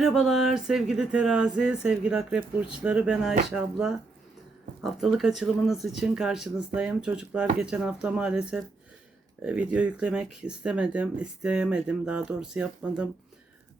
Merhabalar sevgili terazi, sevgili akrep burçları. Ben Ayşe abla. Haftalık açılımınız için karşınızdayım. Çocuklar geçen hafta maalesef e, video yüklemek istemedim, isteyemedim daha doğrusu yapmadım.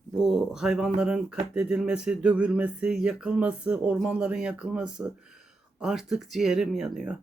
Bu hayvanların katledilmesi, dövülmesi, yakılması, ormanların yakılması artık ciğerim yanıyor.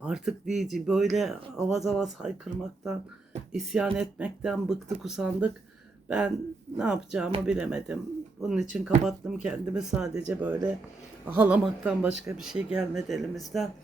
Artık diyici böyle avaz avaz haykırmaktan, isyan etmekten bıktık usandık. Ben ne yapacağımı bilemedim. Bunun için kapattım kendimi sadece böyle ağlamaktan başka bir şey gelmedi elimizden.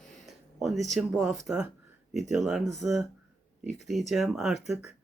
Onun için bu hafta videolarınızı yükleyeceğim. Artık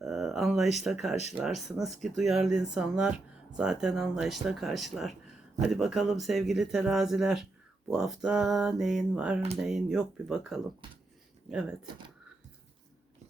e, anlayışla karşılarsınız ki duyarlı insanlar zaten anlayışla karşılar. Hadi bakalım sevgili teraziler. Bu hafta neyin var neyin yok bir bakalım. Evet.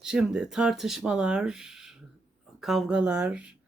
Şimdi tartışmalar, kavgalar,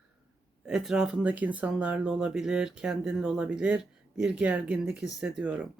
etrafındaki insanlarla olabilir, kendinle olabilir. Bir gerginlik hissediyorum.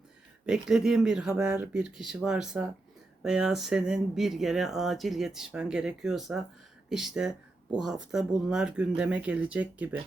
Beklediğim bir haber, bir kişi varsa veya senin bir yere acil yetişmen gerekiyorsa işte bu hafta bunlar gündeme gelecek gibi.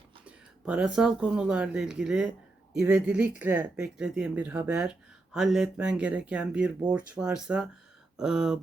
Parasal konularla ilgili ivedilikle beklediğim bir haber, halletmen gereken bir borç varsa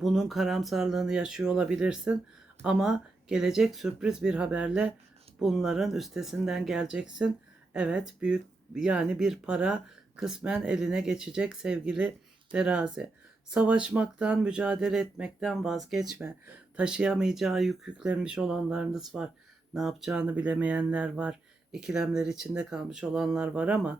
bunun karamsarlığını yaşıyor olabilirsin ama gelecek sürpriz bir haberle bunların üstesinden geleceksin. Evet büyük yani bir para kısmen eline geçecek sevgili terazi. Savaşmaktan, mücadele etmekten vazgeçme. Taşıyamayacağı yük yüklenmiş olanlarınız var. Ne yapacağını bilemeyenler var. İkilemler içinde kalmış olanlar var ama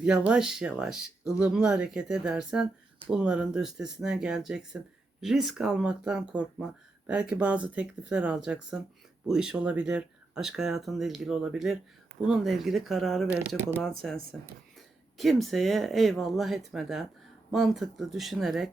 yavaş yavaş ılımlı hareket edersen bunların da üstesinden geleceksin. Risk almaktan korkma. Belki bazı teklifler alacaksın. Bu iş olabilir, aşk hayatınla ilgili olabilir. Bununla ilgili kararı verecek olan sensin. Kimseye eyvallah etmeden mantıklı düşünerek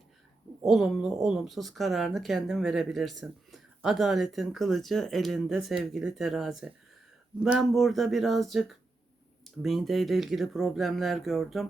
olumlu olumsuz kararını kendin verebilirsin. Adaletin kılıcı elinde sevgili terazi. Ben burada birazcık mideyle ilgili problemler gördüm.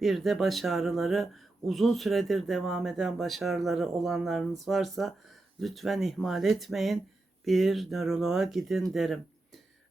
Bir de baş ağrıları uzun süredir devam eden baş ağrıları olanlarınız varsa lütfen ihmal etmeyin. Bir nöroloğa gidin derim.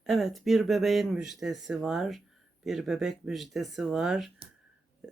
Evet bir bebeğin müjdesi var. Bir bebek müjdesi var.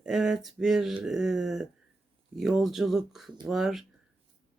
Evet bir e, yolculuk var.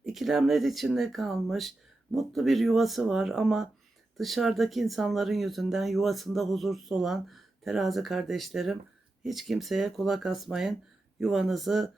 İkilemler içinde kalmış. Mutlu bir yuvası var ama dışarıdaki insanların yüzünden yuvasında huzursuz olan terazi kardeşlerim hiç kimseye kulak asmayın. Yuvanızı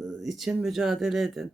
ıı, için mücadele edin.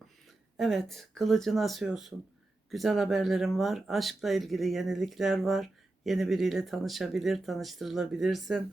Evet, kılıcını asıyorsun. Güzel haberlerim var. Aşkla ilgili yenilikler var. Yeni biriyle tanışabilir, tanıştırılabilirsin.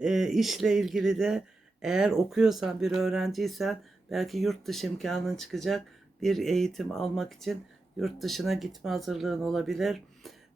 E, işle ilgili de eğer okuyorsan, bir öğrenciysen belki yurt dışı imkanın çıkacak. Bir eğitim almak için yurt dışına gitme hazırlığın olabilir.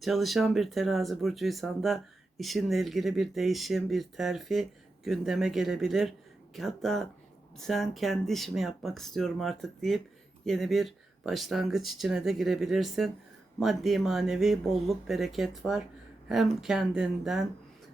Çalışan bir terazi burcuysan da işinle ilgili bir değişim, bir terfi gündeme gelebilir. Hatta sen kendi işimi yapmak istiyorum artık deyip yeni bir başlangıç içine de girebilirsin. Maddi manevi bolluk bereket var. Hem kendinden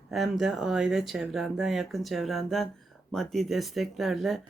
hem de aile çevrenden, yakın çevrenden maddi desteklerle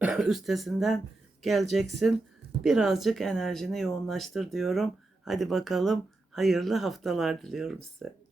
üstesinden geleceksin. Birazcık enerjini yoğunlaştır diyorum. Hadi bakalım hayırlı haftalar diliyorum size.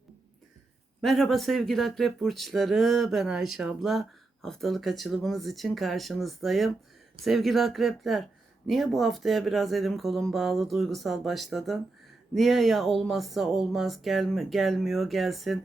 Merhaba sevgili akrep burçları. Ben Ayşe abla. Haftalık açılımınız için karşınızdayım. Sevgili akrepler, niye bu haftaya biraz elim kolum bağlı duygusal başladın? Niye ya olmazsa olmaz, gelme, gelmiyor gelsin,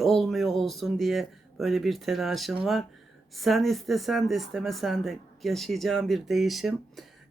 olmuyor olsun diye böyle bir telaşın var. Sen istesen de istemesen de yaşayacağın bir değişim,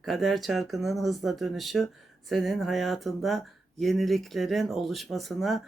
kader çarkının hızla dönüşü senin hayatında yeniliklerin oluşmasına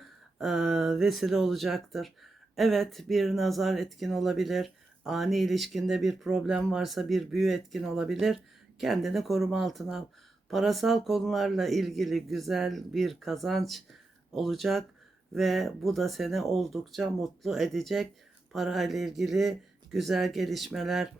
vesile olacaktır. Evet bir nazar etkin olabilir. Ani ilişkinde bir problem varsa bir büyü etkin olabilir. Kendini koruma altına al. Parasal konularla ilgili güzel bir kazanç olacak ve bu da seni oldukça mutlu edecek. Parayla ilgili güzel gelişmeler.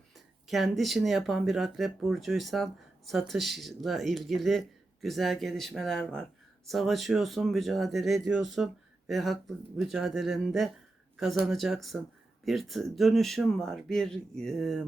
Kendi işini yapan bir akrep burcuysan satışla ilgili güzel gelişmeler var. Savaşıyorsun, mücadele ediyorsun ve haklı mücadelende kazanacaksın. Bir dönüşüm var, bir e,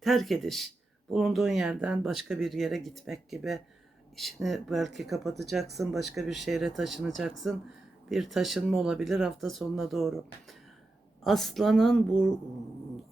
terk ediş. Bulunduğun yerden başka bir yere gitmek gibi işini belki kapatacaksın, başka bir şehre taşınacaksın. bir taşınma olabilir hafta sonuna doğru. Aslanın bu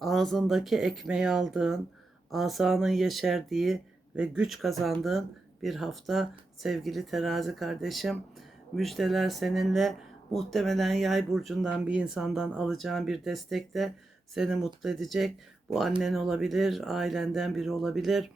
ağzındaki ekmeği aldığın, asanın yeşerdiği ve güç kazandığın bir hafta sevgili terazi kardeşim. Müjdeler seninle. Muhtemelen yay burcundan bir insandan alacağın bir destek de seni mutlu edecek. Bu annen olabilir, ailenden biri olabilir.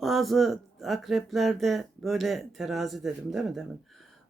Bazı akreplerde böyle terazi dedim değil mi demin?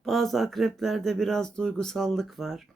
Bazı akreplerde biraz duygusallık var.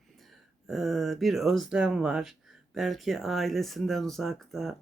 Bir özlem var. Belki ailesinden uzakta,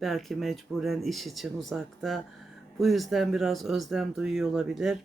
belki mecburen iş için uzakta. Bu yüzden biraz özlem duyuyor olabilir.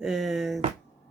Ee,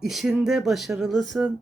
işinde başarılısın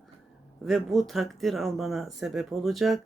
ve bu takdir almana sebep olacak.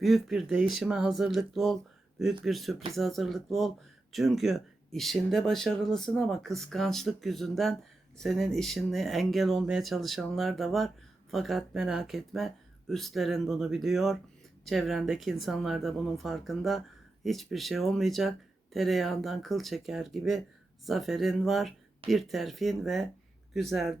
Büyük bir değişime hazırlıklı ol. Büyük bir sürprize hazırlıklı ol. Çünkü işinde başarılısın ama kıskançlık yüzünden senin işini engel olmaya çalışanlar da var. Fakat merak etme üstlerin bunu biliyor. Çevrendeki insanlar da bunun farkında. Hiçbir şey olmayacak. Tereyağından kıl çeker gibi zaferin var. Bir terfin ve güzel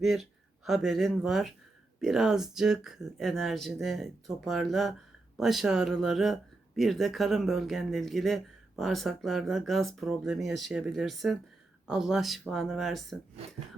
bir haberin var. Birazcık enerjini toparla. Baş ağrıları bir de karın bölgenle ilgili bağırsaklarda gaz problemi yaşayabilirsin. Allah şifanı versin.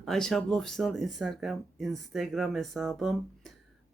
Ayşe abla Official Instagram, Instagram hesabım.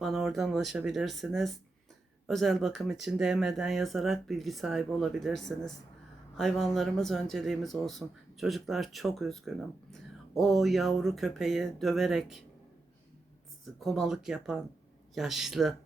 Bana oradan ulaşabilirsiniz. Özel bakım için DM'den yazarak bilgi sahibi olabilirsiniz. Hayvanlarımız önceliğimiz olsun. Çocuklar çok üzgünüm. O yavru köpeği döverek komalık yapan yaşlı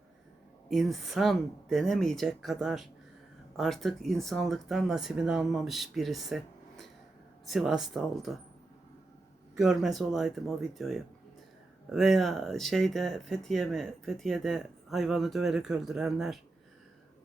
insan denemeyecek kadar artık insanlıktan nasibini almamış birisi Sivas'ta oldu. Görmez olaydım o videoyu. Veya şeyde Fethiye mi? Fethiye'de hayvanı döverek öldürenler.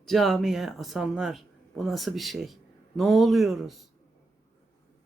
Camiye asanlar. Bu nasıl bir şey? Ne oluyoruz?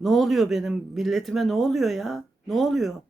Ne oluyor benim milletime ne oluyor ya? Ne oluyor?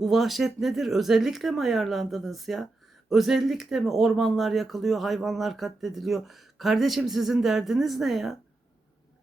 Bu vahşet nedir? Özellikle mi ayarlandınız ya? Özellikle mi ormanlar yakılıyor, hayvanlar katlediliyor? Kardeşim sizin derdiniz ne ya?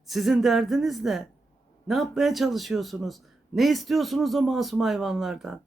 Sizin derdiniz ne? Ne yapmaya çalışıyorsunuz? Ne istiyorsunuz o masum hayvanlardan?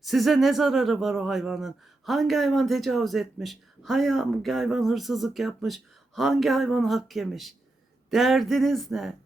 Size ne zararı var o hayvanın? Hangi hayvan tecavüz etmiş? Hangi hayvan hırsızlık yapmış? Hangi hayvan hak yemiş? Derdiniz ne?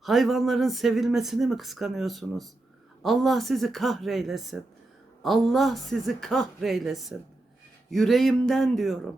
Hayvanların sevilmesini mi kıskanıyorsunuz? Allah sizi kahreylesin. Allah sizi kahreylesin. Yüreğimden diyorum.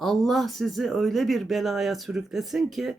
Allah sizi öyle bir belaya sürüklesin ki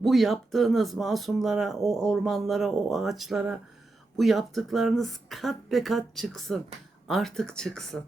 bu yaptığınız masumlara, o ormanlara, o ağaçlara bu yaptıklarınız kat be kat çıksın. Artık çıksın.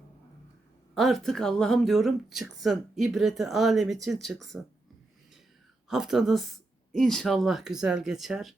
Artık Allah'ım diyorum çıksın. İbreti alem için çıksın. Haftanız inşallah güzel geçer.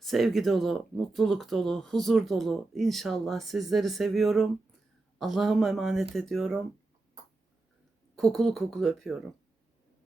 Sevgi dolu, mutluluk dolu, huzur dolu. İnşallah sizleri seviyorum. Allah'ıma emanet ediyorum. Kokulu kokulu öpüyorum.